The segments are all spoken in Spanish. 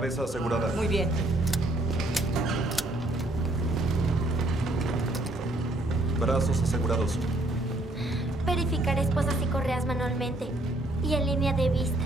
Cabeza asegurada. Muy bien. Brazos asegurados. Verificar esposas y correas manualmente. Y en línea de vista.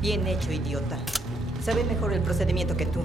Bien hecho, idiota. Sabe mejor el procedimiento que tú.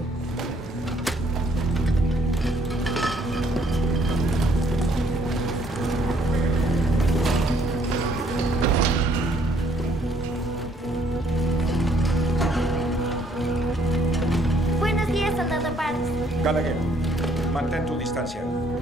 Mantén tu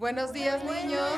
Buenos días, niños.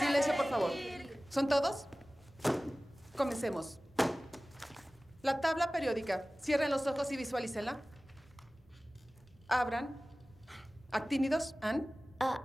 Silencio, por favor. ¿Son todos? Comencemos. La tabla periódica. Cierren los ojos y visualícenla. Abran. Actínidos, Ann. Ah,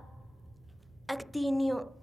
actinio.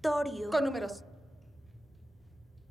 Torio. Con números.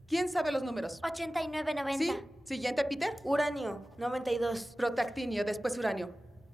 ¿Quién sabe los números? 8990. Sí. Siguiente, Peter. Uranio, 92. Protactinio, después uranio.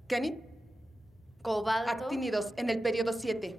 Kenny. Cobalto. Actínidos en el periodo 7.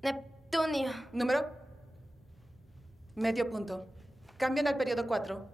Neptunio. ¿Número? Medio punto. Cambian al periodo 4.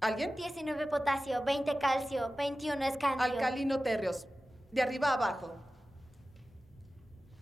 ¿Alguien? 19 potasio, 20 calcio, 21 escandio. Alcalino terreos. De arriba a abajo.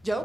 ¿Joe?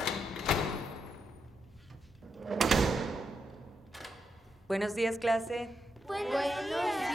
Buenos días, clase. Buenos,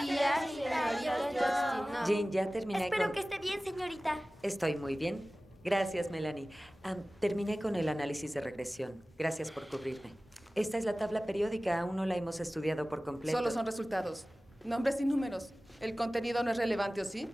días, señorita Jane, ya terminé Espero con... que esté bien, señorita. Estoy muy bien. Gracias, Melanie. Am, terminé con el análisis de regresión. Gracias por cubrirme. Esta es la tabla periódica. Aún no la hemos estudiado por completo. Solo son resultados. Nombres y números. El contenido no es relevante, ¿o sí?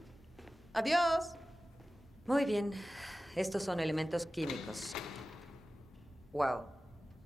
Adiós. Muy bien. Estos son elementos químicos. Wow.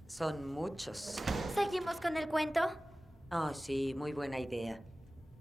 Son muchos. ¿Seguimos con el cuento? Oh, sí, muy buena idea.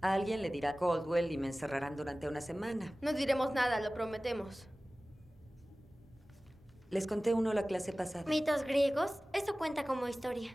A alguien le dirá Coldwell y me encerrarán durante una semana. No diremos nada, lo prometemos. Les conté uno la clase pasada. Mitos griegos, eso cuenta como historia.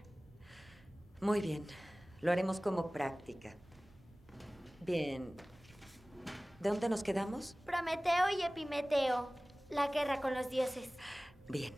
Muy bien. Lo haremos como práctica. Bien. ¿De dónde nos quedamos? Prometeo y Epimeteo. La guerra con los dioses. Bien.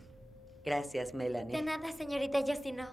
Gracias, Melanie. De nada, señorita Justino.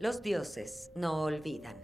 Los dioses no olvidan.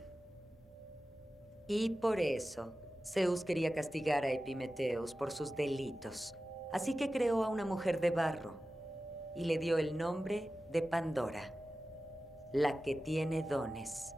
Y por eso, Zeus quería castigar a Epimeteos por sus delitos. Así que creó a una mujer de barro y le dio el nombre de Pandora, la que tiene dones.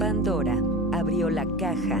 Pandora abrió la caja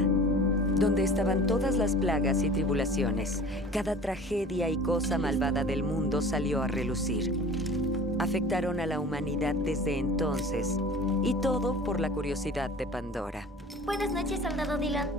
donde estaban todas las plagas y tribulaciones. Cada tragedia y cosa malvada del mundo salió a relucir. Afectaron a la humanidad desde entonces, y todo por la curiosidad de Pandora. Buenas noches, soldado Dylan.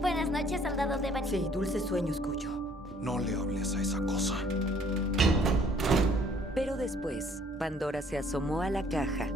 Buenas noches, soldado Devani. Sí, dulces sueños, Cuyo. No le hables a esa cosa. Pero después, Pandora se asomó a la caja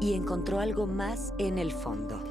y encontró algo más en el fondo.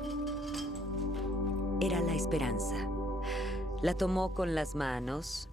Era la esperanza. La tomó con las manos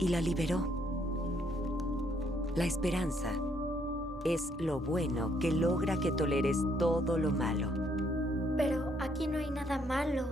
y la liberó. La esperanza es lo bueno que logra que toleres todo lo malo. Pero aquí no hay nada malo.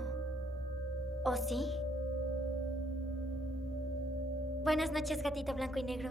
¿O sí? Buenas noches, gatito blanco y negro.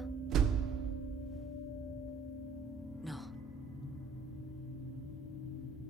No.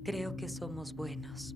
Creo que somos buenos.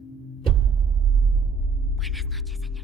Buenas noches, señorita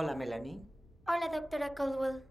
Hola, Melanie. Hola, doctora Caldwell.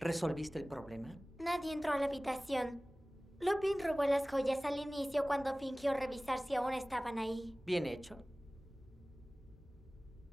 ¿Resolviste el problema? Nadie entró a la habitación. Lupin robó las joyas al inicio cuando fingió revisar si aún estaban ahí. Bien hecho.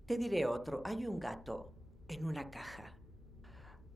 Te diré otro. Hay un gato en una caja.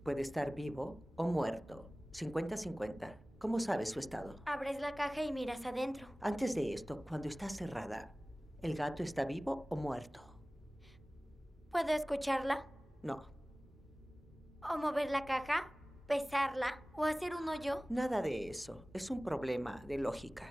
Puede estar vivo o muerto. 50-50. ¿Cómo sabes su estado? Abres la caja y miras adentro. Antes de esto, cuando está cerrada, ¿el gato está vivo o muerto? ¿Puedo escucharla? No. ¿O mover la caja? ¿Pesarla? ¿O hacer un hoyo? Nada de eso. Es un problema de lógica.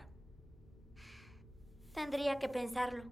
Tendría que pensarlo.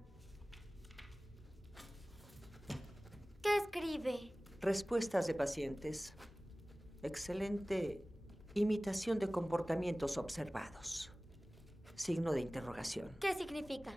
¿Qué escribe? Respuestas de pacientes. Excelente imitación de comportamientos observados. Signo de interrogación. ¿Qué significa?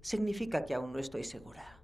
Significa que aún no estoy segura.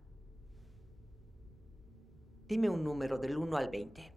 Dime un número del 1 al 20.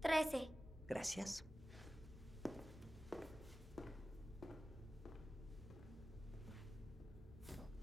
Trece. Gracias.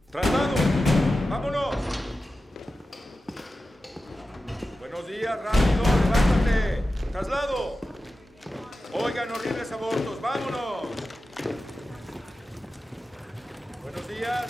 ¡Traslado! ¡Vámonos! Buenos días, rápido, levántate. ¡Traslado! Oigan, horribles abortos, vámonos. Buenos días.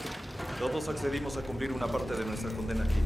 Todos accedimos a cumplir una parte de nuestra condena aquí.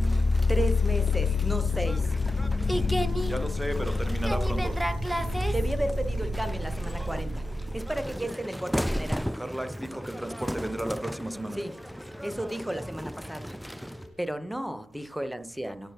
Tres meses, no seis. ¿Y Kenny? Ya lo sé, pero terminará ¿Kenny pronto. vendrá a clases? Debí haber pedido el cambio en la semana 40. Es para que ya esté en el cuartel general. Carlisle dijo que el transporte vendrá la próxima semana. Sí, eso dijo la semana pasada. Pero no, dijo el anciano.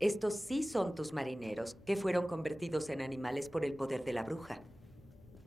Estos sí son tus marineros, que fueron convertidos en animales por el poder de la bruja.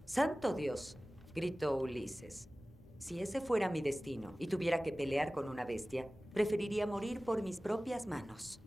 ¡Santo Dios! gritó Ulises. Si ese fuera mi destino y tuviera que pelear con una bestia, preferiría morir por mis propias manos.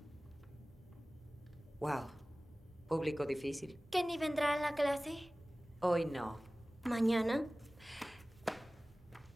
¡Wow! Público difícil. ¿Kenny vendrá a la clase? Hoy no. ¿Mañana?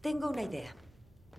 Tengo una idea.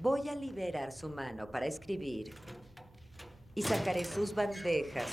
Voy a liberar su mano para escribir y sacaré sus bandejas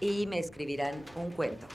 y me escribirán un cuento.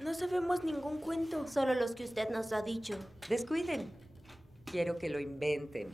No sabemos ningún cuento. Solo los que usted nos ha dicho. Descuiden. Quiero que lo inventen.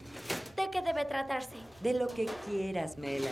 ¿De qué debe tratarse? De lo que quieras, Melanie.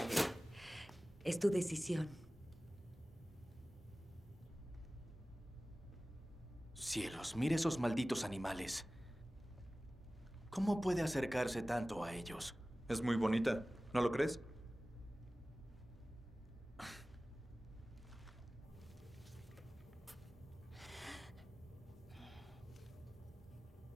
Es tu decisión. Cielos, mire esos malditos animales. ¿Cómo puede acercarse tanto a ellos? Es muy bonita, ¿no lo crees?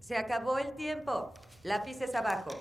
Se acabó el tiempo. Lápices abajo.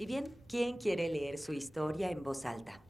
Y bien, ¿quién quiere leer su historia en voz alta?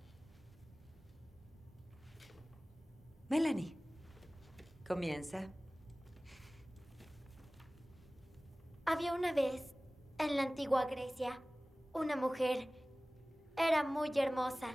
Melanie. Comienza. Había una vez, en la antigua Grecia, una mujer. Era muy hermosa,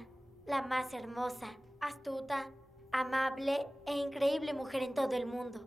la más hermosa, astuta, amable e increíble mujer en todo el mundo.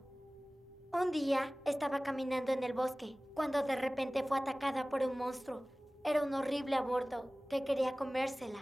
Un día estaba caminando en el bosque cuando de repente fue atacada por un monstruo. Era un horrible aborto que quería comérsela.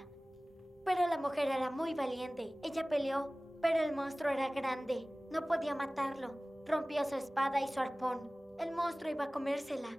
Pero la mujer era muy valiente. Ella peleó, pero el monstruo era grande. No podía matarlo. Rompió su espada y su arpón. El monstruo iba a comérsela.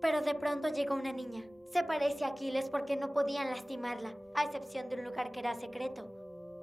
Pero de pronto llegó una niña. Se parece a Aquiles porque no podían lastimarla, a excepción de un lugar que era secreto.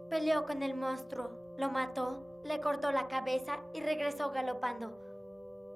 Peleó con el monstruo, lo mató, le cortó la cabeza y regresó galopando.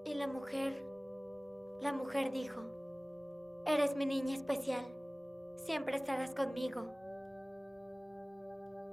Y la mujer, la mujer dijo, Eres mi niña especial, siempre estarás conmigo.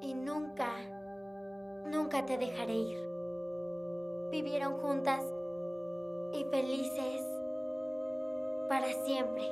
Y nunca, nunca te dejaré ir. Vivieron juntas y felices para siempre.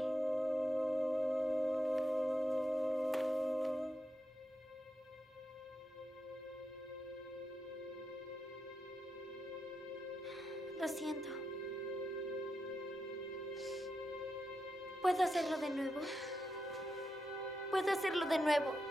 De nuevo?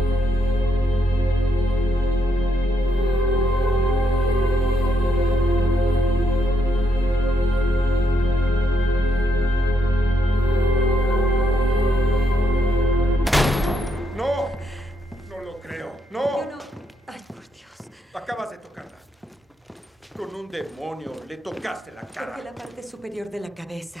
Le tocaste la cara. Porque la parte superior de la cabeza.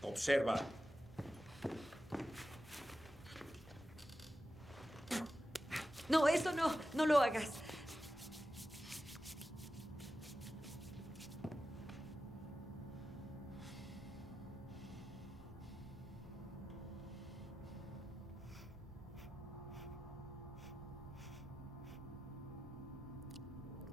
Observa. No, eso no. No lo hagas.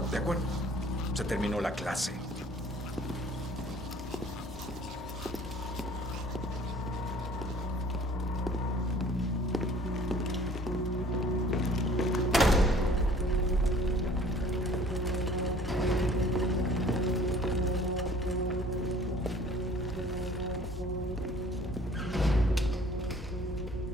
De acuerdo. Se terminó la clase.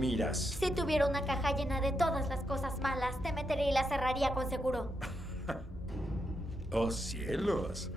Miras? Si tuviera una caja llena de todas las cosas malas, te metería y la cerraría con seguro. Oh, cielos.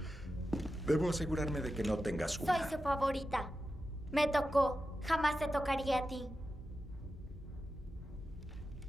Debo asegurarme de que no tengas Soy una. su favorita. Me tocó. Jamás te tocaría a ti.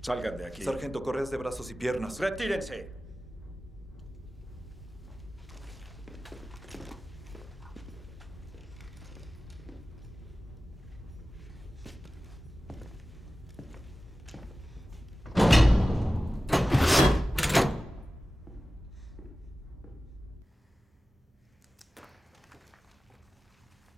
Salgan de aquí. Sargento, correas de brazos y piernas. Retírense.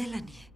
Melanie,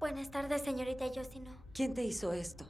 Buenas tardes, señorita Justino. ¿quién te hizo esto?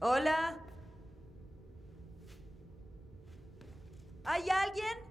Hola. ¿Hay alguien?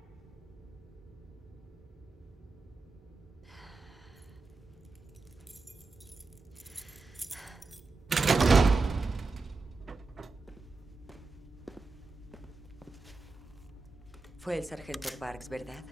Fue el sargento Parks, ¿verdad?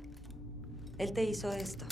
Él te hizo esto.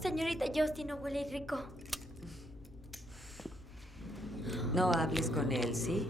Señorita Justino huele rico. No hables con él, ¿sí?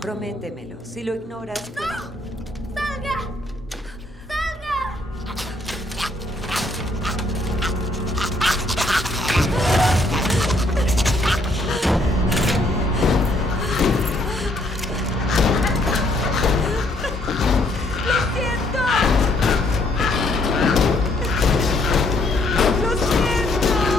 Prométemelo. Si lo ignoras... pues-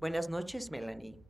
Buenas noches, Melanie.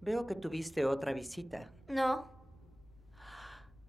Veo que tuviste otra visita. No.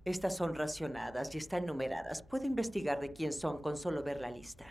Estas son racionadas y están numeradas. Puedo investigar de quién son con solo ver la lista.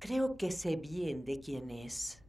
Creo que sé bien de quién es.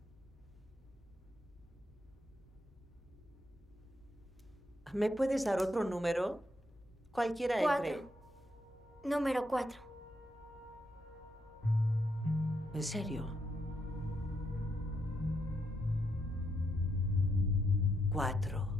¿Me puedes dar otro número? Cualquiera entre. Cuatro. Número cuatro. ¿En serio? cuatro,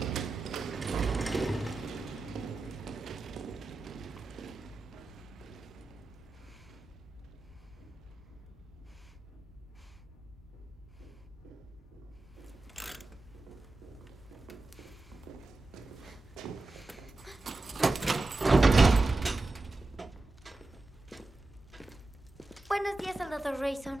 Soldado Rayson.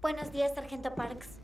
Buenos días, sargento Parks.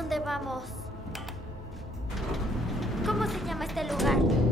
Dónde vamos? ¿Cómo se llama este lugar?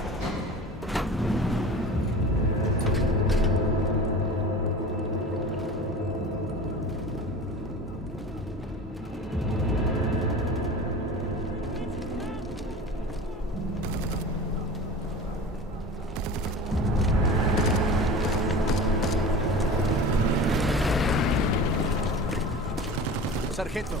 Sargento,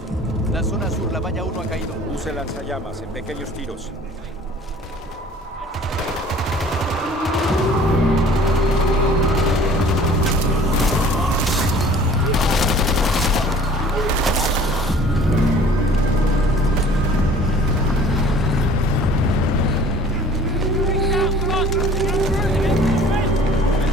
la zona sur, la valla 1 ha caído. Use lanzallamas en pequeños tiros.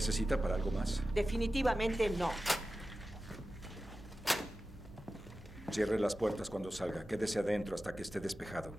Necesita para algo más? Definitivamente no. Cierre las puertas cuando salga. Quédese adentro hasta que esté despejado.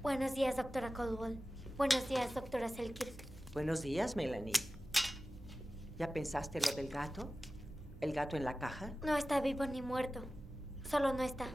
Buenos días, doctora Caldwell. Buenos días, doctora Selkirk. Buenos días, Melanie. ¿Ya pensaste lo del gato? ¿El gato en la caja? No está vivo ni muerto. Solo no está.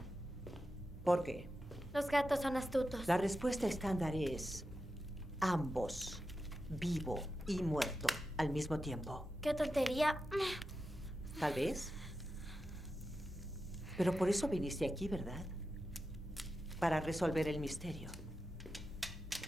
¿Por qué? Los gatos son astutos. La respuesta estándar es ambos, vivo y muerto al mismo tiempo. ¡Qué tontería! Tal vez. Pero por eso viniste aquí, ¿verdad? Para resolver el misterio.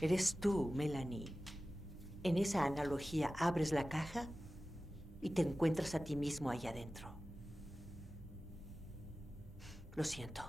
Eres tú, Melanie. En esa analogía abres la caja y te encuentras a ti mismo ahí adentro. Lo siento.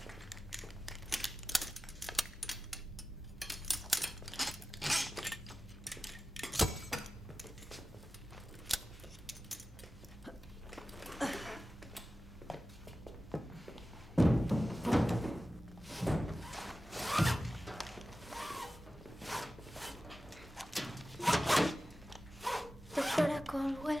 Doctora Caldwell,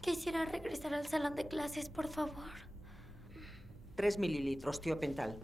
quisiera regresar al por favor. Tres mililitros, tío Pental.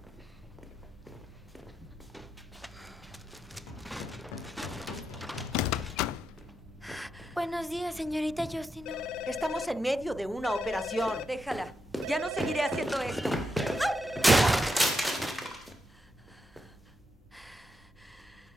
Buenos días, señorita Justino. Estamos en medio de una operación. Déjala. Ya no seguiré haciendo esto.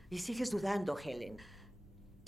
Y sigues dudando, Helen.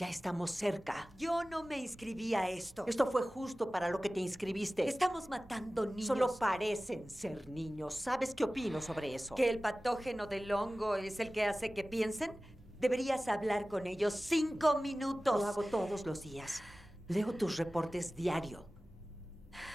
Ya estamos cerca. Yo no me inscribí a esto. Esto fue justo para lo que te inscribiste. Estamos matando niños. Solo parecen ser niños. ¿Sabes qué opino sobre eso? ¿Que el patógeno del hongo es el que hace que piensen? Deberías hablar con ellos cinco minutos. Lo hago todos los días. Leo tus reportes diario.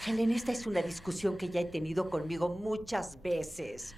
Helen, esta es una discusión que ya he tenido conmigo muchas veces.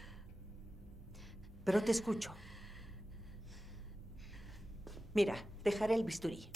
Pero te escucho. Mira, dejaré el bisturí.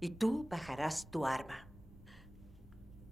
Y tú bajarás tu arma.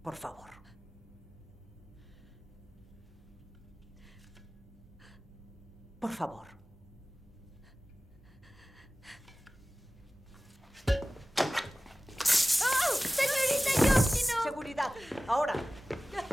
Por favor. Por favor. ¡Oh! ¡Señorita Justino! Seguridad. Ahora. ¡Ah!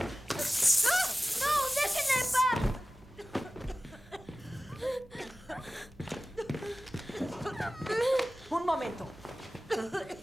¡No! ¡Déjenla en paz! Un momento.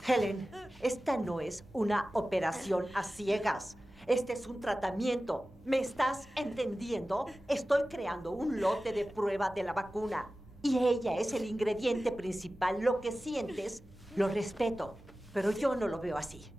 Helen, esta no es una operación a ciegas. Este es un tratamiento. ¿Me estás entendiendo? Estoy creando un lote de prueba de la vacuna. Y ella es el ingrediente principal. Lo que sientes, lo respeto. Pero yo no lo veo así.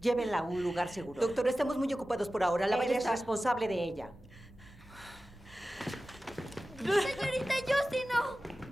Llévenla a un lugar seguro. Doctor, estamos muy ocupados por ahora. La Eres responsable de ella. ¡Señorita Justino!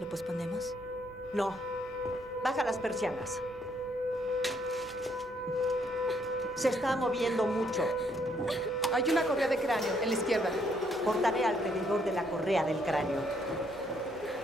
¿Lo posponemos? No. Baja las persianas. Se está moviendo mucho. Hay una correa de cráneo en la izquierda. Cortaré alrededor de la correa del cráneo.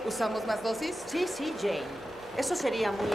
¿Usamos más dosis? Sí, sí, Jane. Eso sería muy...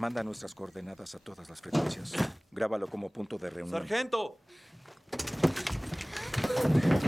Manda nuestras coordenadas a todas las frecuencias. Grábalo como punto de reunión. ¡Sargento!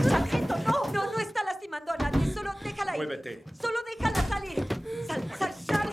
¡Sargento, no! No, no está lastimando a nadie. Solo déjala ir. Muévete. Solo déjala salir. Sal, sal, sal.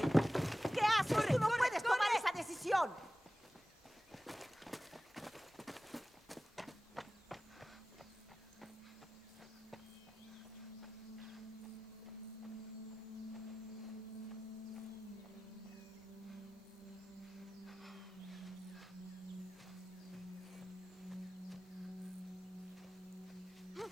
¿Qué haces? Tú no puedes tomar esa decisión.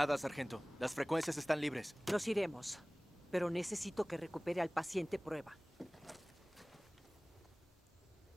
Nada, sargento. Las frecuencias están libres. Nos iremos, pero necesito que recupere al paciente prueba.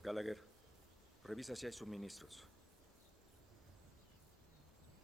Gallagher, revisa si hay suministros.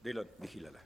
Dillon, vigílala.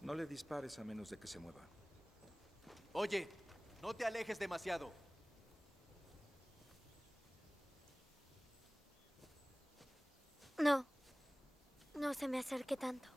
No le dispares a menos de que se mueva. Oye, no te alejes demasiado. No. No se me acerque tanto.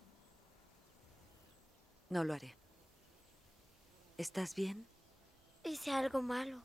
No lo haré. ¿Estás bien? Hice algo malo.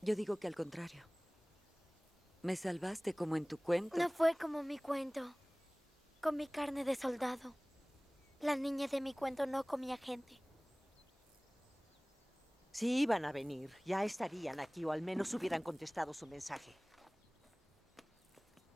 Yo digo que al contrario. Me salvaste como en tu cuento. No fue como mi cuento. Comí carne de soldado. La niña de mi cuento no comía gente. Si iban a venir, ya estarían aquí o al menos hubieran contestado su mensaje.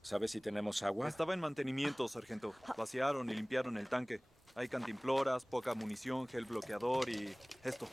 ¿Sabes si tenemos agua? Estaba en mantenimiento, sargento. Vaciaron y limpiaron el tanque. Hay cantimploras, poca munición, gel bloqueador y esto.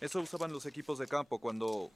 Eso usaban los equipos de campo cuando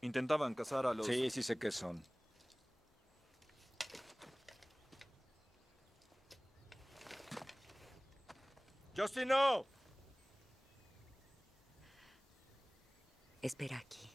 intentaban cazar a los... Sí, sí sé qué son. Justin, no. Espera aquí.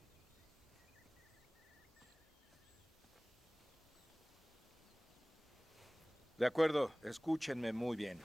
De acuerdo, escúchenme muy bien.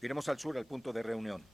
Iremos al sur al punto de reunión.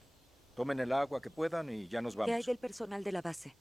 Tomen el agua que puedan y ya nos ¿Qué hay vamos. del personal de la base?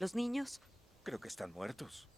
¿Los niños? Creo que están muertos.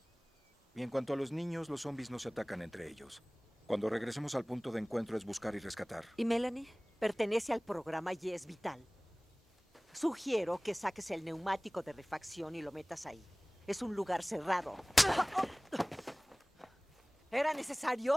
Y en cuanto a los niños, los zombies no se atacan entre ellos. Cuando regresemos al punto de encuentro es buscar y rescatar. ¿Y Melanie? Pertenece al programa y es vital. Sugiero que saques el neumático de refacción y lo metas ahí. Es un lugar cerrado. ¿Era necesario?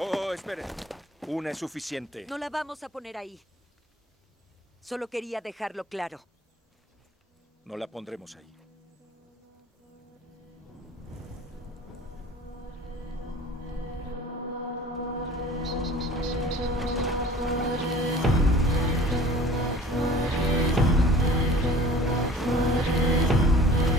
Oh, esperen. Una es suficiente. No la vamos a poner ahí. Solo quería dejarlo claro. No la pondremos ahí.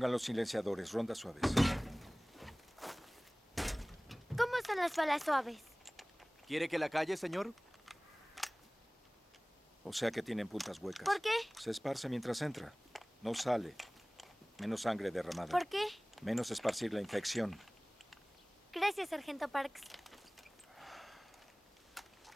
Pongan los silenciadores, rondas suaves. ¿Cómo son las balas suaves? ¿Quiere que la calle, señor? O sea que tienen puntas huecas. ¿Por qué? Se esparce mientras entra. No sale. Menos sangre derramada. ¿Por qué? Menos esparcir la infección. Gracias, Sargento Parks.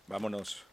Vámonos.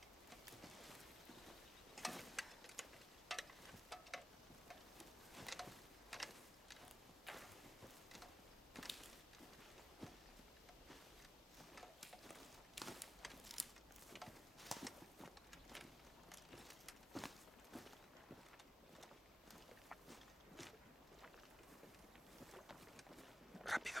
Rápido.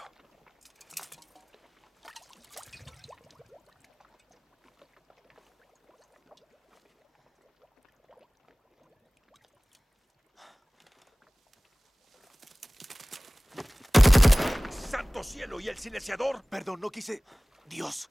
cielo y el silenciador. Perdón, no quise... Dios.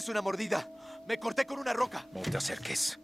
Es una mordida. Me corté con una roca. No te acerques.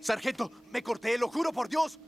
Sargento, me corté, lo juro por Dios.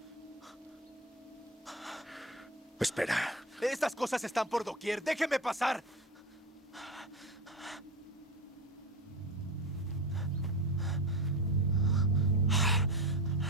Espera. Estas cosas están por doquier. Déjeme pasar.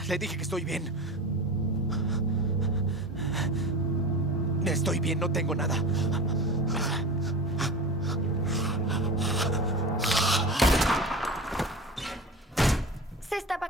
Le dije que estoy bien. Estoy bien, no tengo nada.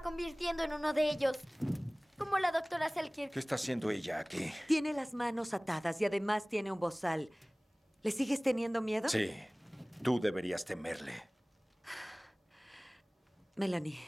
Convirtiendo en uno de ellos. Como la doctora Selkirk. ¿Qué está haciendo ella aquí? Tiene las manos atadas y además tiene un bozal. ¿Le sigues teniendo miedo? Sí. Tú deberías temerle. Melanie,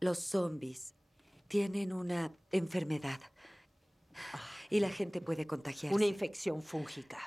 los zombies tienen una enfermedad y la gente puede contagiarse. Una infección fúngica.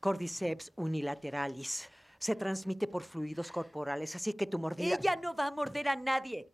Cordyceps unilateralis. Se transmite por fluidos corporales, así que tu mordida... Ella no va a morder a nadie.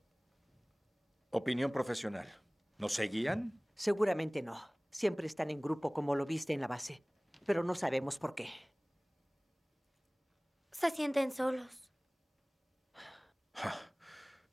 Opinión profesional. ¿Nos seguían? Seguramente no. Siempre están en grupo como lo viste en la base. Pero no sabemos por qué. Se sienten solos.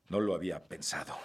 No lo había pensado.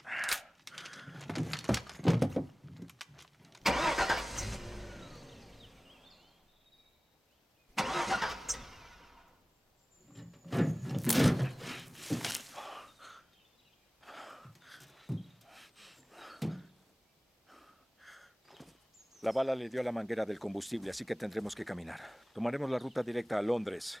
La bala le dio a la manguera del combustible, así que tendremos que caminar. Tomaremos la ruta directa a Londres.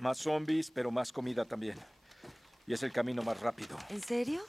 Más zombies, pero más comida también. Y es el camino más rápido. ¿En serio?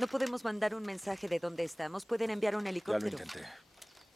¿No podemos mandar un mensaje de dónde estamos? ¿Pueden enviar un Ya lo helicóptero? intenté.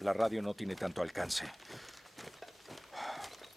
La radio no tiene tanto alcance.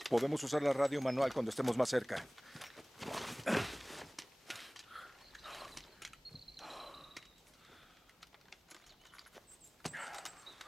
Podemos usar la radio manual cuando estemos más cerca.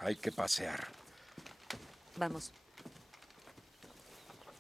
Hay que pasear. Vamos.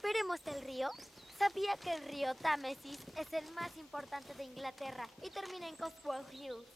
¿Veremos el río? Sabía que el río Támesis es el más importante de Inglaterra y termina en Cotswold Hills.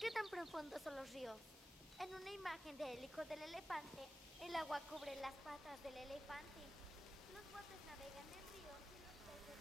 ¿Qué tan profundos son los ríos? En una imagen de El hijo del elefante, el agua cubre las patas del elefante. Los botes navegan en ríos y los peces.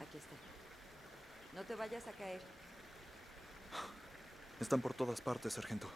Aquí está. No te vayas a caer. Están por todas partes, sargento.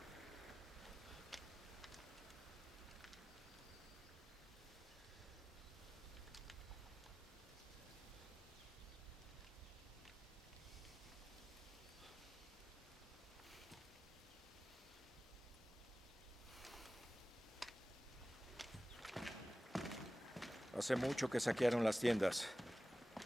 Hace mucho que saquearon las tiendas.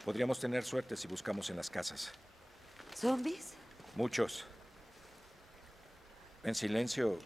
Podríamos tener suerte si buscamos en las casas. ¿Zombies? Muchos. En silencio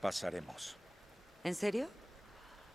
pasaremos. ¿En serio?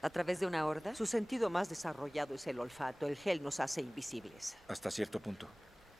¿A través de una horda? Su sentido más desarrollado es el olfato. El gel nos hace invisibles. Hasta cierto punto.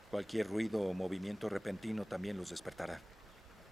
Cualquier ruido o movimiento repentino también los despertará.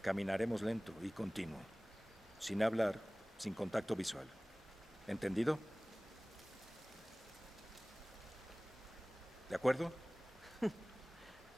Caminaremos lento y continuo. Sin hablar, sin contacto visual. ¿Entendido? Acuerdo?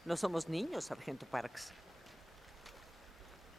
No somos niños, Sargento Parks.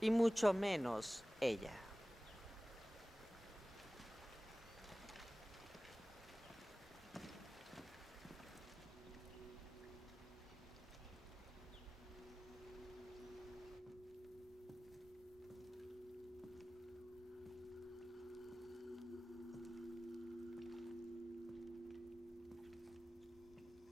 Y mucho menos ella.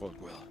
Coldwell.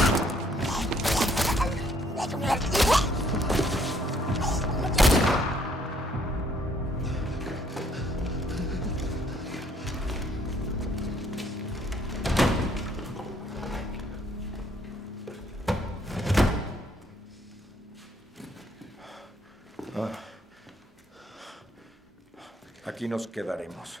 Aquí nos quedaremos.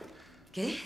¿Qué?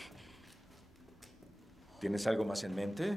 ¿Tienes algo más en mente?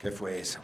¿Qué fue eso?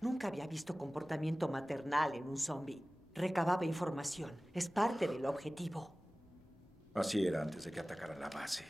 Nunca había visto comportamiento maternal en un zombie. Recababa información. Es parte del objetivo. Así era antes de que atacaran la base.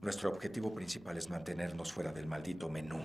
Nuestro objetivo principal es mantenernos fuera del maldito menú.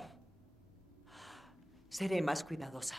Seré más cuidadosa,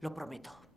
lo prometo.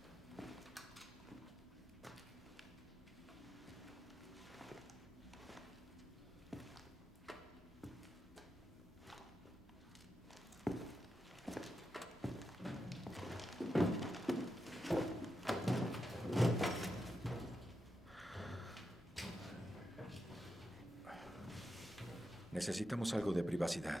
Necesitamos algo de privacidad.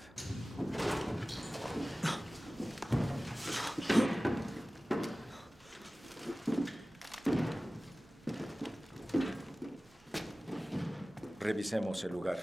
Revisemos el lugar.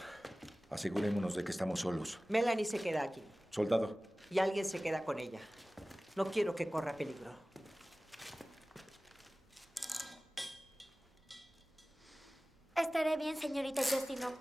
Asegurémonos de que estamos solos. Melanie se queda aquí Soldado, y alguien se queda con ella. No quiero que corra peligro. Estaré bien, señorita Justino.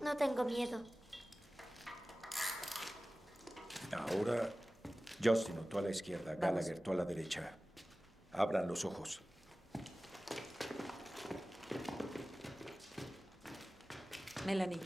No tengo miedo. Ahora Justino, tú a la izquierda, Gallagher, tú a la derecha. Abran los ojos. Melanie,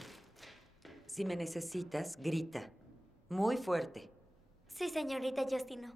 si me necesitas, grita. Muy fuerte. Sí, señorita Justino.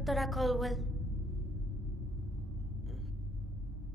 Doctora Colwell.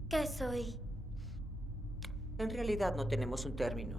¿Qué soy? En realidad no tenemos un término.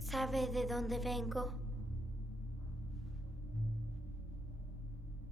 ¿Sabe de dónde vengo?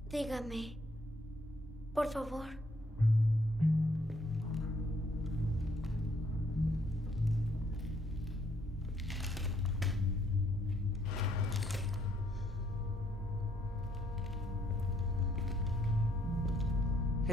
Dígame. Por favor.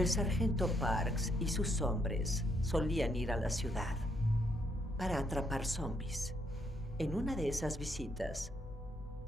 El sargento Parks y sus hombres solían ir a la ciudad para atrapar zombies. En una de esas visitas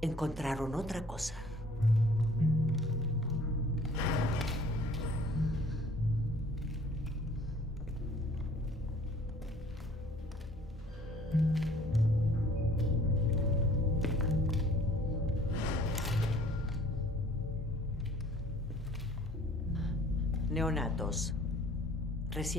encontraron otra cosa.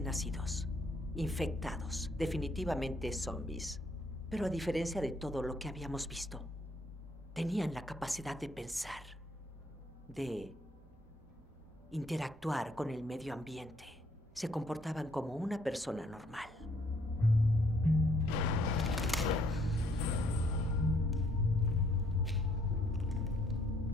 Nacidos, infectados, definitivamente zombies. Pero a diferencia de todo lo que habíamos visto, tenían la capacidad de pensar, de interactuar con el medio ambiente. Se comportaban como una persona normal.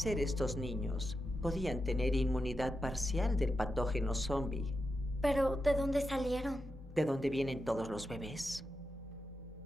Parecer estos niños podían tener inmunidad parcial del patógeno zombie, Pero, ¿de dónde salieron? de donde vienen todos los bebés.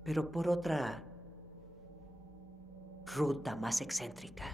Pero por otra ruta más excéntrica.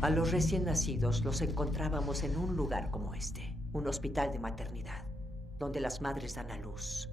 A los recién nacidos los encontrábamos en un lugar como este, un hospital de maternidad, donde las madres dan a luz.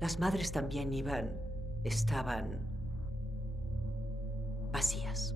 Las madres también iban, estaban vacías,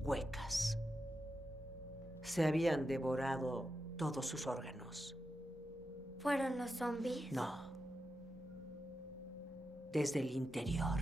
huecas. Se habían devorado todos sus órganos. ¿Fueron los zombies? No. Desde el interior.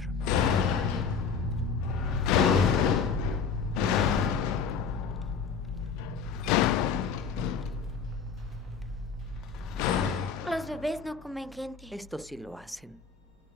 Bebés no comen gente. Esto sí lo hacen.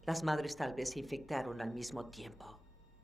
Las madres tal vez se infectaron al mismo tiempo,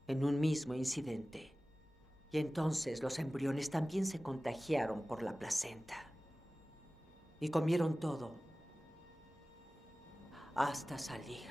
en un mismo incidente. Y entonces los embriones también se contagiaron por la placenta. Y comieron todo. Hasta salir.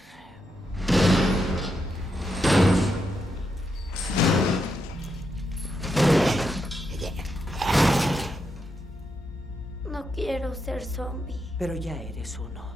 Quiero ser zombie. Pero ya eres uno.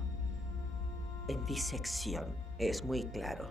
En disección es muy claro.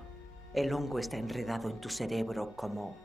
El hongo está enredado en tu cerebro como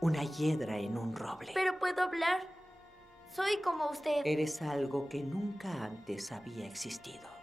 una hiedra en un roble. Pero puedo hablar. Soy como usted. Eres algo que nunca antes había existido.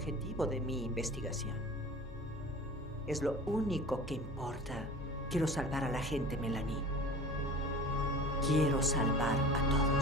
Objetivo de mi investigación. Es lo único que importa. Quiero salvar a la gente, Melanie. Quiero salvar a todos.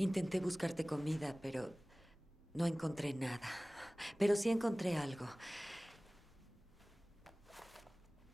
Intenté buscarte comida, pero no encontré nada. Pero sí encontré algo.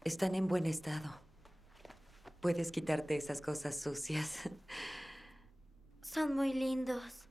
Están en buen estado. Puedes quitarte esas cosas sucias. Son muy lindos.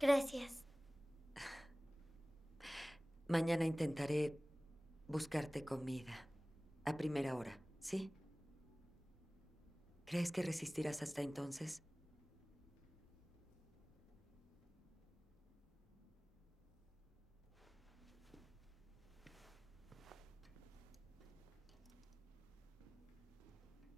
Gracias. Mañana intentaré buscarte comida. A primera hora, ¿sí? ¿Crees que resistirás hasta entonces?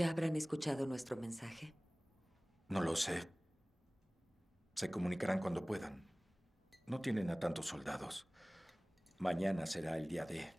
¿Ya habrán escuchado nuestro mensaje? No lo sé. Se comunicarán cuando puedan. No tienen a tantos soldados. Mañana será el día D.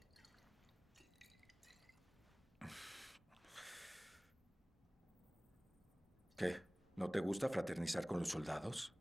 ¿Qué? ¿No te gusta fraternizar con los soldados?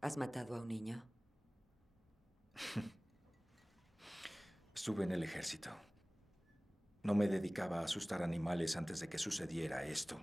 ¿Has matado a un niño? Estuve en el ejército. No me dedicaba a asustar animales antes de que sucediera esto.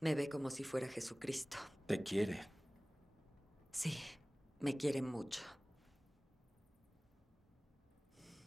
Me ve como si fuera Jesucristo. Te quiere. Sí, me quiere mucho.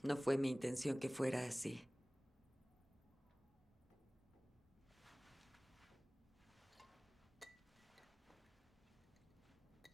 No fue mi intención que fuera así.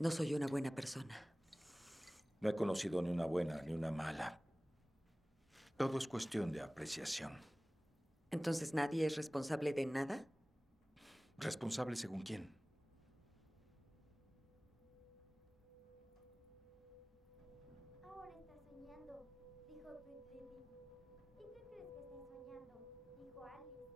No soy una buena persona. No he conocido ni una buena ni una mala. Todo es cuestión de apreciación. Entonces nadie es responsable de nada. ¿Responsable según quién?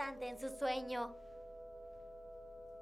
En su sueño.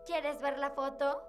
¿Quieres ver la foto?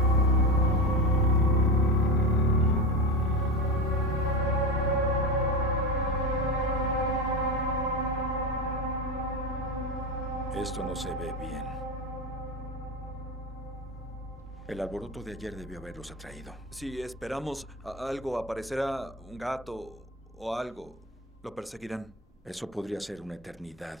El alboroto de ayer debió haberlos atraído. Si esperamos a algo, aparecerá un gato o algo. Lo perseguirán. Eso podría ser una eternidad.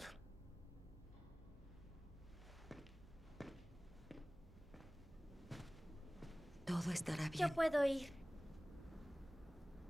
Todo estará bien. Yo puedo ir.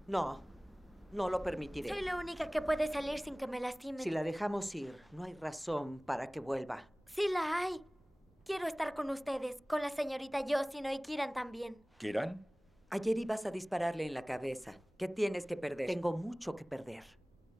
No, no lo permitiré. Soy la única que puede salir sin que me lastimen. Si la dejamos ir, no hay razón para que vuelva. Sí la hay. Quiero estar con ustedes, con la señorita Yoshino y Kiran también. ¿Kiran? Ayer ibas a dispararle en la cabeza. ¿Qué tienes que perder? Tengo mucho que perder.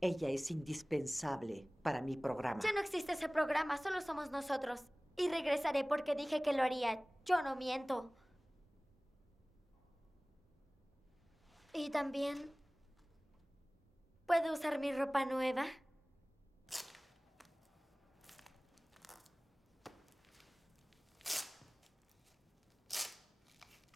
Ella es indispensable para mi programa. Ya no existe ese programa, solo somos nosotros. Y regresaré porque dije que lo haría. Yo no miento. Y también... ¿Puedo usar mi ropa nueva?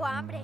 Tengo hambre.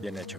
Bien hecho.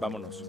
Vámonos.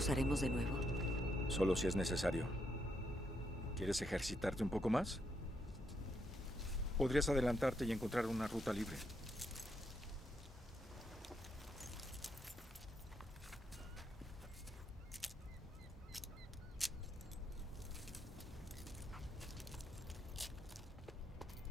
Cruzaremos de nuevo. Solo si es necesario. ¿Quieres ejercitarte un poco más? Podrías adelantarte y encontrar una ruta libre.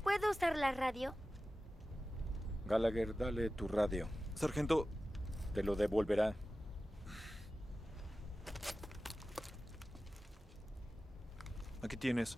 ¿Puedo usar la radio? Gallagher, dale tu radio. Sargento, Te lo devolverá. Aquí tienes.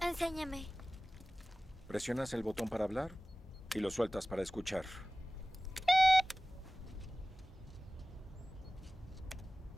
Enséñame. Presionas el botón para hablar y lo sueltas para escuchar.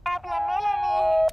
Habla Melanie.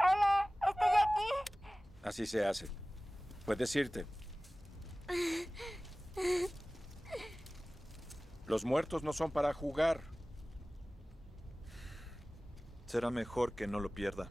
Hola, estoy aquí. Así se hace. Puedes irte. Los muertos no son para jugar. Será mejor que no lo pierda.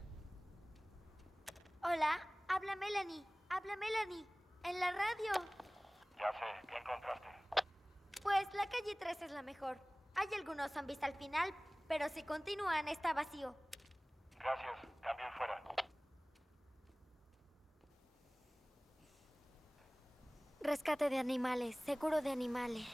Hola, habla Melanie. Habla Melanie. En la radio. Ya sé, ¿qué encontraste? Pues la calle 3 es la mejor. Hay algunos zombies al final, pero si continúan está vacío. Gracias, cambio y fuera. Rescate de animales, seguro de animales.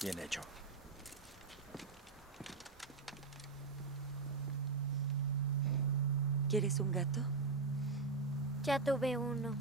Bien hecho. ¿Quieres un gato? Ya tuve uno.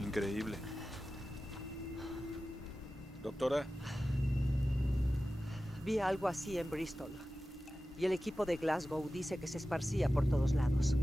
Increíble. Doctora, Vi algo así en Bristol. Y el equipo de Glasgow dice que se esparcía por todos lados.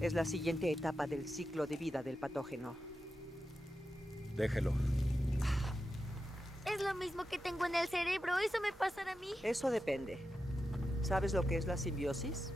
Es la siguiente etapa del ciclo de vida del patógeno. déjelo. Mismo que tengo en el cerebro. ¿Eso me pasará a mí? Eso depende. ¿Sabes lo que es la simbiosis?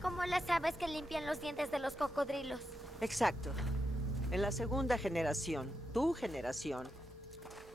Como las aves que limpian los dientes de los cocodrilos. Exacto. En la segunda generación, tu generación,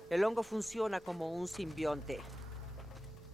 el hongo funciona como un simbionte.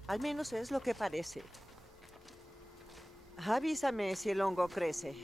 Al menos es lo que parece. Avísame si el hongo crece.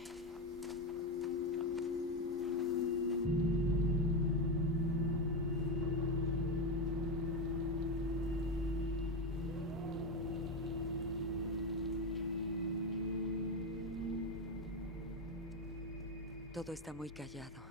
Está muy callado.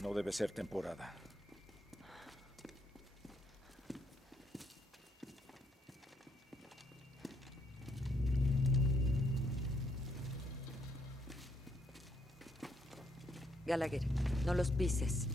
No debe ser temporada. Gallagher, no los pises.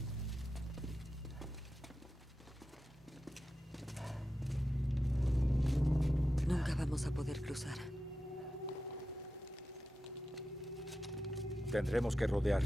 Tendremos que rodear.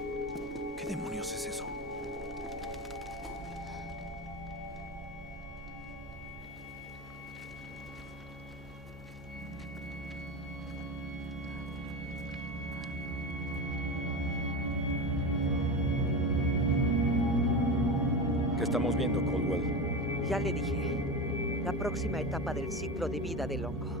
Próxima etapa del ciclo de vida del hongo.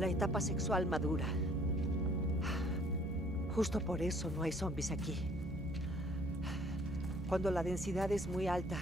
La etapa sexual madura. Justo por eso no hay zombies aquí. Cuando la densidad es muy alta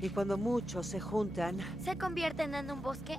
y cuando muchos se juntan, ¿Se convierten en un bosque?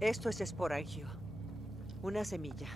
esto es esporangio. Una semilla.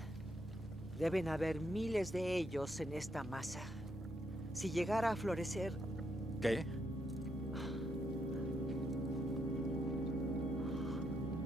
Deben haber miles de ellos en esta masa. Si llegara a florecer, ¿Qué?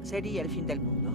Sería el fin del mundo.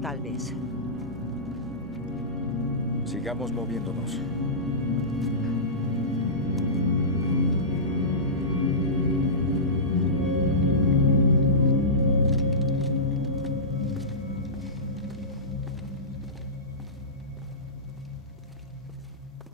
Tal vez. Sigamos moviéndonos.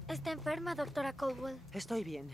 Está enferma, doctora Caldwell. Estoy bien.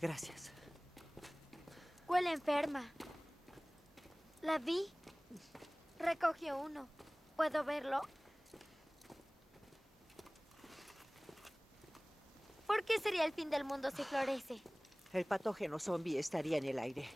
Gracias. Huele enferma. La vi. Recogió uno. ¿Puedo verlo? ¿Por qué sería el fin del mundo si florece? El patógeno zombie estaría en el aire.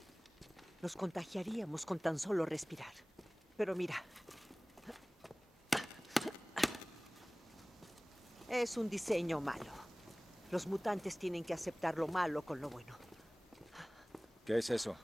Nos contagiaríamos con tan solo respirar. Pero mira. Es un diseño malo. Los mutantes tienen que aceptar lo malo con lo bueno. ¿Qué es eso?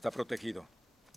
Está protegido.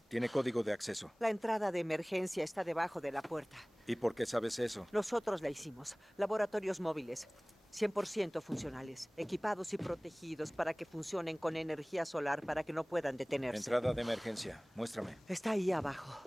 Tiene código de acceso. La entrada de emergencia está debajo de la puerta. ¿Y por qué sabes eso? Nosotros la hicimos. Laboratorios móviles. 100% funcionales, equipados y protegidos para que funcionen con energía solar para que no puedan detenerse. Entrada de emergencia. Muéstrame. Está ahí abajo.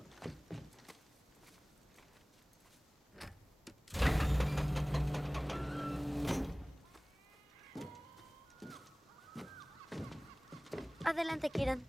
Adelante, Kiran.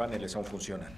Paneles aún funcionan.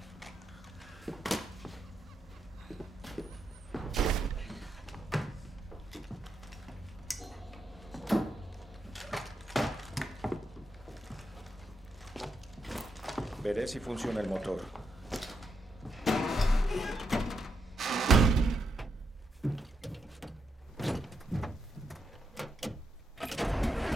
Veré si funciona el motor.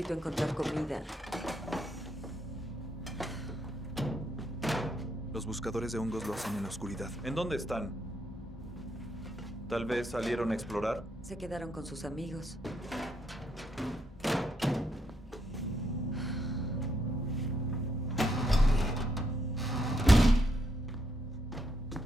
Necesito encontrar comida. Los buscadores de hongos lo hacen en la oscuridad. ¿En dónde están? Tal vez salieron a explorar. Se quedaron con sus amigos.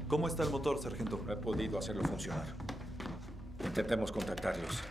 ¿Cómo está el motor, sargento? No he podido hacerlo funcionar. Intentemos contactarlos.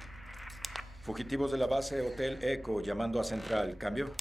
Fugitivos de la base Hotel Eco llamando a Central. ¿Cambio?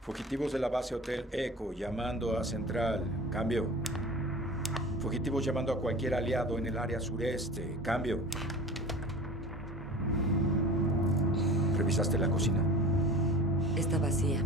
Fugitivos de la base Hotel Eco llamando a Central. Cambio. Fugitivos llamando a cualquier aliado en el área sureste. Cambio. ¿Revisaste la cocina? Está vacía.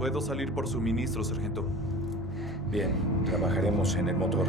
Puedo salir por suministro, sargento. Bien, trabajaremos en el motor.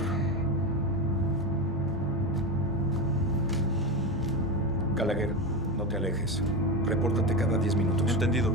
Gallagher, no te alejes. Repórtate cada 10 minutos. Entendido.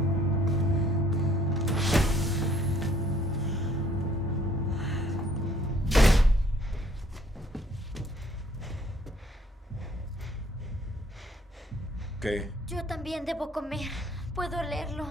¿Qué? Yo también debo comer. Puedo leerlo.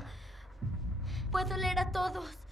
Puedo leer a todos.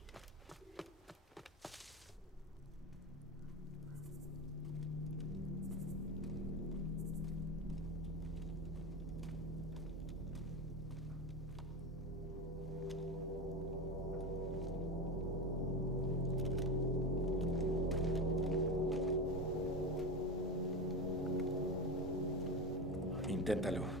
Inténtalo.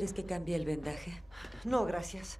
¿Quieres que cambie el vendaje? No, gracias.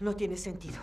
No tiene sentido.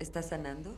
¿Estás sanando?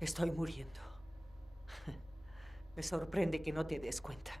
Estoy muriendo. Me sorprende que no te des cuenta.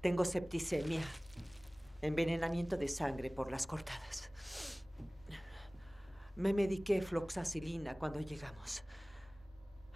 Tengo septicemia, envenenamiento de sangre por las cortadas. Me mediqué floxacilina cuando llegamos,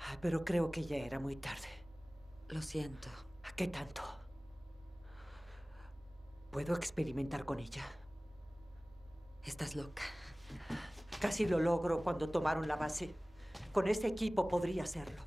Ah, pero creo que ya era muy tarde. Lo siento. ¿Qué tanto? ¿Puedo experimentar con ella? Estás loca. Casi lo logro cuando tomaron la base. Con este equipo podría hacerlo.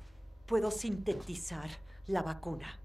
Puedo sintetizar la vacuna,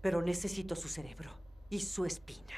pero necesito su cerebro y su espina.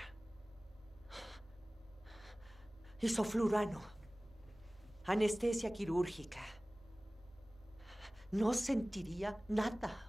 Isoflurano. Anestesia quirúrgica. No sentiría nada.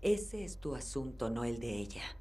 Ese es tu asunto, no el de ella.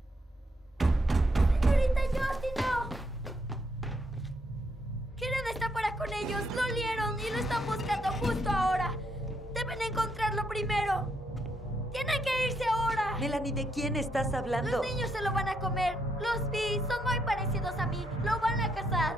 Señorita Justino. Quieren estar para con ellos. Lo olieron y lo están buscando justo ahora. Deben encontrarlo primero. Tienen que irse ahora. Melanie, ¿de quién estás hablando? Los niños se lo van a comer. Los vi. Son muy parecidos a mí. Lo van a cazar.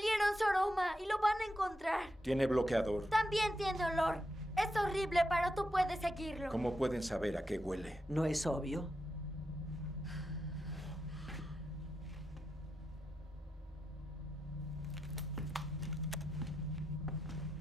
Con Soroma y lo van a encontrar. Tiene bloqueador. También tiene olor. Es horrible, pero tú puedes seguirlo. ¿Cómo pueden saber a qué huele? ¿No es obvio?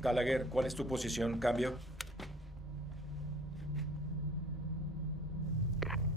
Gallagher, ¿cuál es tu posición? ¿Cambio?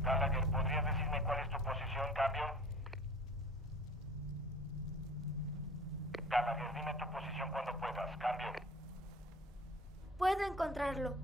Gallagher, ¿podrías decirme cuál es tu posición? ¿Cambio? Gallagher, dime tu posición cuando puedas. ¿Cambio? Puedo encontrarlo.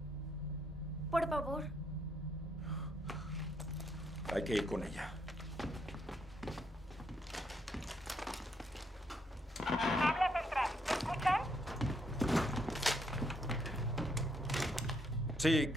Por favor. Hay que ir con ella. Habla central. ¿Me escuchan?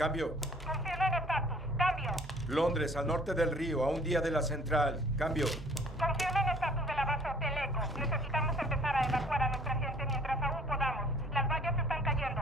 Cambio. Confirmen estatus. Cambio. Londres, al norte del río, a un día de la central. Cambio. Confirmen estatus de la base Hotel Eco. Necesitamos empezar a evacuar a nuestra gente mientras aún podamos. Las vallas están cayendo.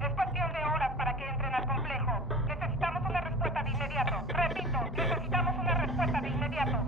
Es cuestión de horas para que entren al complejo. Necesitamos una respuesta de inmediato. Repito, necesitamos una respuesta de inmediato.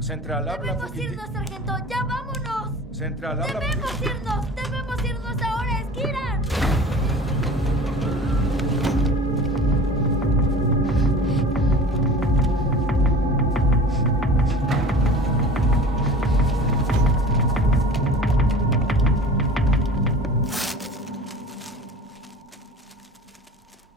Central, habla Debemos irnos, sargento. ¡Ya vámonos! Central, habla ¡Debemos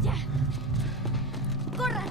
allá! ¡Corran!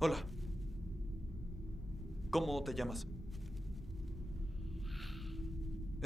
Hola. ¿Cómo te llamas?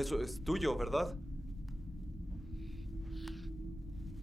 Eso es tuyo, ¿verdad?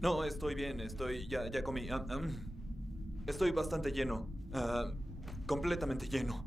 No, estoy bien, estoy... Ya, ya comí. Ah, ah, estoy bastante lleno. Ah, completamente lleno.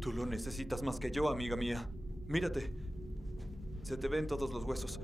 Tú lo necesitas más que yo, amiga mía. Mírate. Se te ven todos los huesos.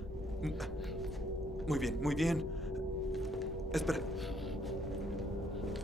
Muy bien, muy bien. Espera.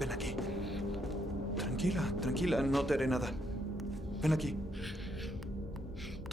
Ven aquí. Tranquila, tranquila, no te haré nada. Ven aquí.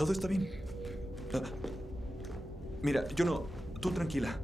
Todo está bien. Ah, mira, yo no... Tú tranquila.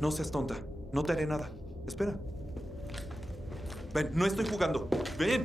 No seas tonta. No te haré nada. Espera. Ven, no estoy jugando. Ven.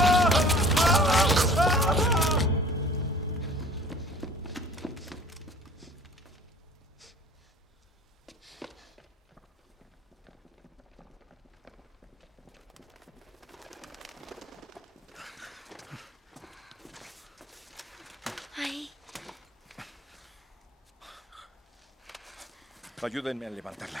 Ayúdenme a levantarla.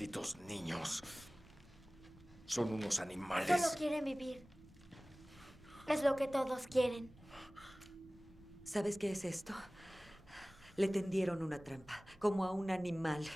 Malditos niños. Son unos Solo animales. quieren vivir. Es lo que todos quieren. ¿Sabes qué es esto? Le tendieron una trampa, como a un animal.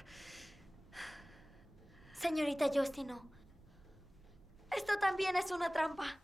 Señorita Justino, esto también es una trampa.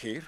¿Fingir?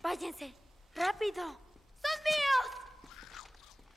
Váyanse, rápido. ¡Son míos!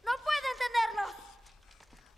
¡No pueden tenerlos!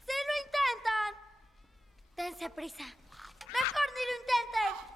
¡Si lo intentan! Dense prisa. ¡Mejor ni lo intenten!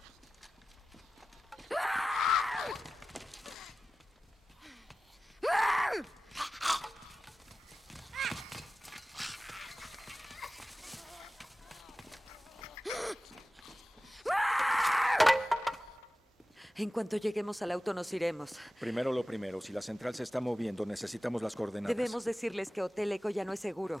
En cuanto lleguemos al auto nos iremos. Primero lo primero, si la central se está moviendo, necesitamos las coordenadas. Debemos decirles que Hotel Eco ya no es seguro.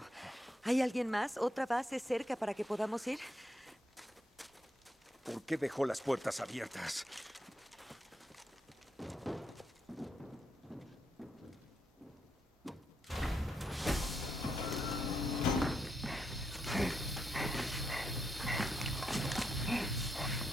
¿Hay alguien más? ¿Otra base cerca para que podamos ir? ¿Por qué dejó las puertas abiertas?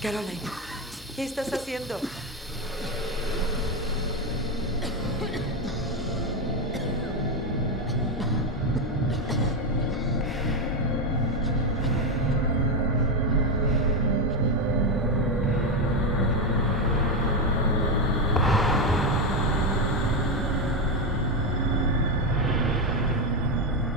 Caroline, ¿qué estás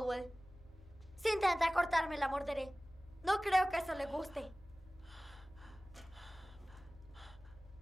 Caldwell. Si intenta cortarme, la morderé. No creo que eso le guste.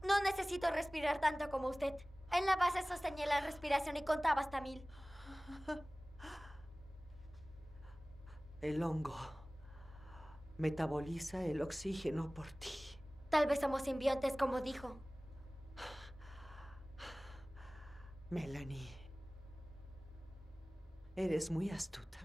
No necesito respirar tanto como usted. En la base sostenía la respiración y contaba hasta mil. El hongo metaboliza el oxígeno por ti. Tal vez somos simbiontes, como dijo. Melanie, eres muy astuta.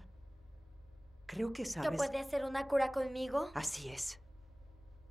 Creo que ¿Que sabes. puede hacer una cura conmigo? Así es.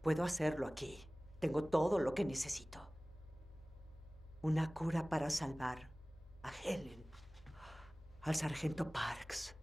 Puedo hacerlo aquí. Tengo todo lo que necesito. Una cura para salvar a Helen, al sargento Parks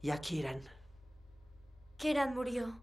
y a Kiran. Kiran murió.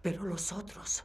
Pero los otros.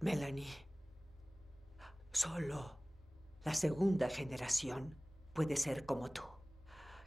Melanie. Solo la segunda generación puede ser como tú.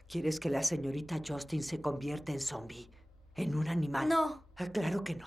¿Quieres que la señorita Justin se convierta en zombie? ¿En un animal? No. Ah, claro que no.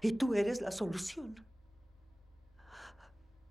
Y tú eres la solución.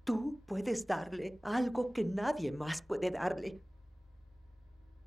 Tú puedes darle algo que nadie más puede darle.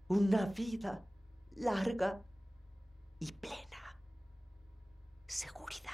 Una vida larga y plena. Seguridad.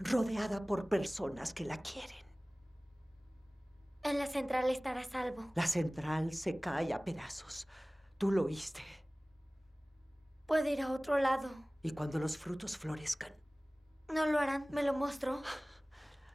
Rodeada por personas que la quieren. En la central estará a salvo. La central se cae a pedazos. Tú lo oíste. Puede ir a otro lado. Y cuando los frutos florezcan, No lo harán, me lo mostró.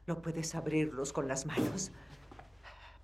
no puedes abrirlos con las manos,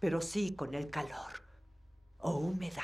pero sí con el calor o humedad,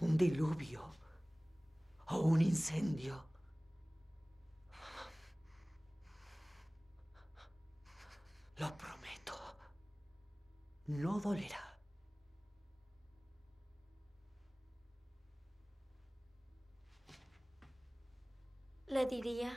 un diluvio o un incendio. Lo prometo. No dolerá. Le diría.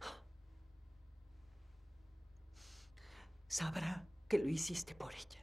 Sabrá que lo hiciste por ella.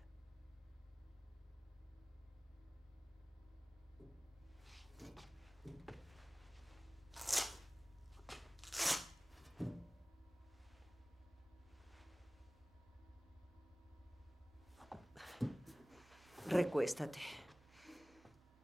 Recuéstate.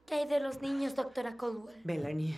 ¿Qué hay de los niños, doctora Caldwell? Melanie,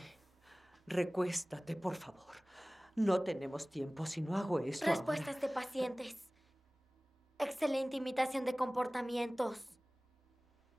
recuéstate, por favor. No tenemos tiempo si no hago esto. ahora. Respuestas de pacientes. Excelente imitación de comportamientos.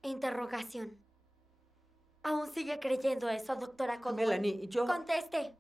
Interrogación. ¿Aún sigue creyendo eso, doctora Caldwell? Melanie, yo. Conteste.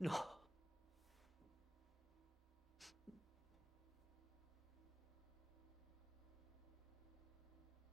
No.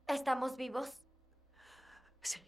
¿Estamos vivos? Sí.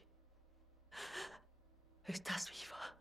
Estás viva.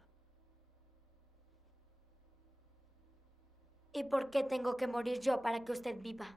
¿Y por qué tengo que morir yo para que usted viva?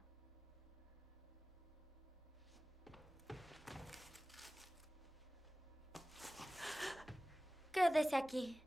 Quédese aquí.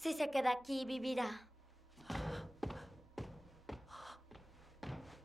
Si se queda aquí, vivirá.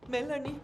Melanie.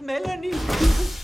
Melanie.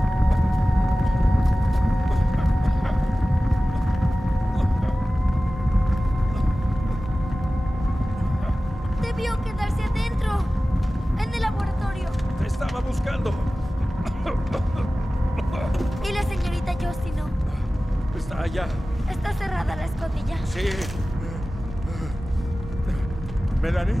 Melanie,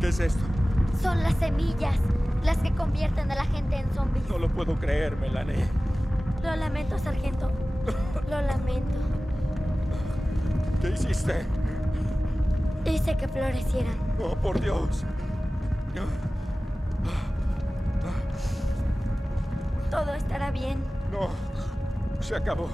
¿qué es esto? Son las semillas, las que convierten a la gente en zombies. No lo puedo creer, Melanie. Lo lamento, sargento. Lo lamento. ¿Qué hiciste? Hice que florecieran. Oh, por Dios. Todo estará bien. No, se acabó.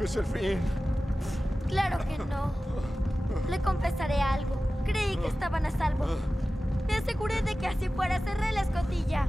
Es el fin. Claro que no. Le confesaré algo. Creí que estaban a salvo. Me aseguré de que así fuera. Cerré la escotilla.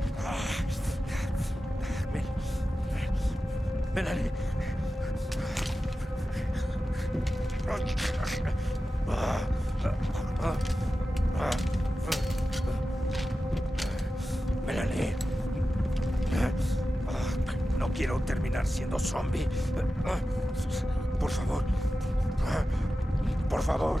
Por favor.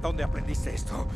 ¿Dónde aprendiste esto?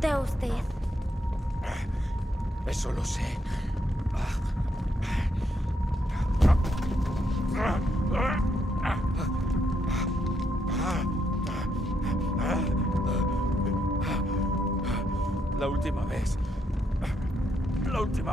De usted. Eso lo sé.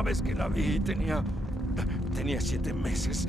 Vez que la vi tenía. Tenía siete meses.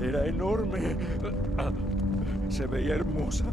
Era enorme. Se veía hermosa.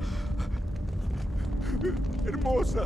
Hermosa.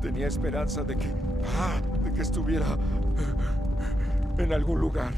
Tenía esperanza de que. de que estuviera. en algún lugar.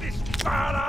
¡Dispara!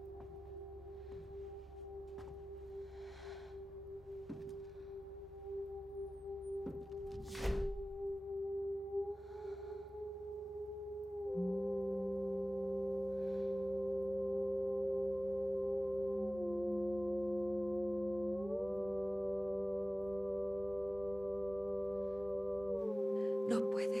No puede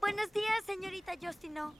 Buenos días, señorita Justino.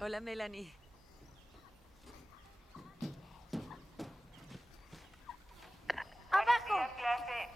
Hola, Melanie. Buenos días, clase.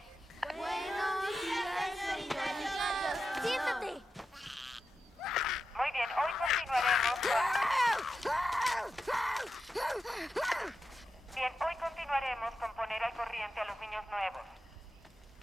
Bien, hoy continuaremos con poner al corriente a los niños nuevos.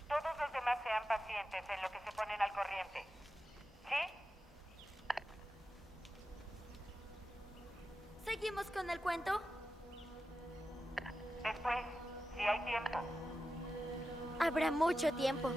Todos los demás sean pacientes en lo que se ponen al corriente. ¿Sí? ¿Seguimos con el cuento? Después, si hay tiempo. Habrá mucho tiempo.